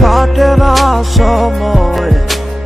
কাটে না সময়,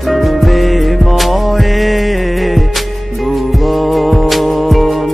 তুমি ময়ে ভুবন।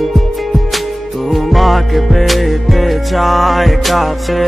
তোমাকে পেতে চায় কাছে,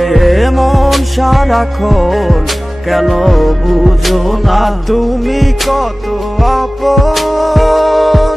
মন সারাক্ষণ। কেন বুঝো না তুমি কত আপন?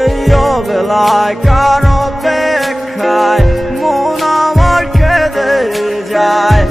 এই অবেলায় কারও দেখায় মন আমার কেঁদে যায়।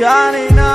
জানি না।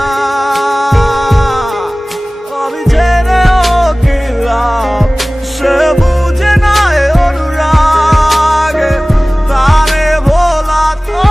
আমি জেনেও কি লাভ সে বুঝে না এ অনুরাগ, তারে ভোলা তো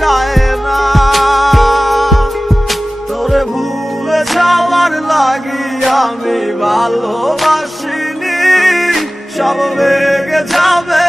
যায় না। তোরে ভুলে যাওয়ার লাগি আমি ভালোবাসিনি, সব বেগে যাবে,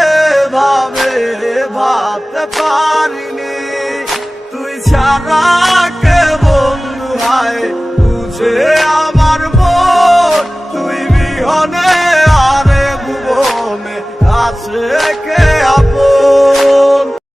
ভাবে ভাবতে পারিনি। তুই ছাড়া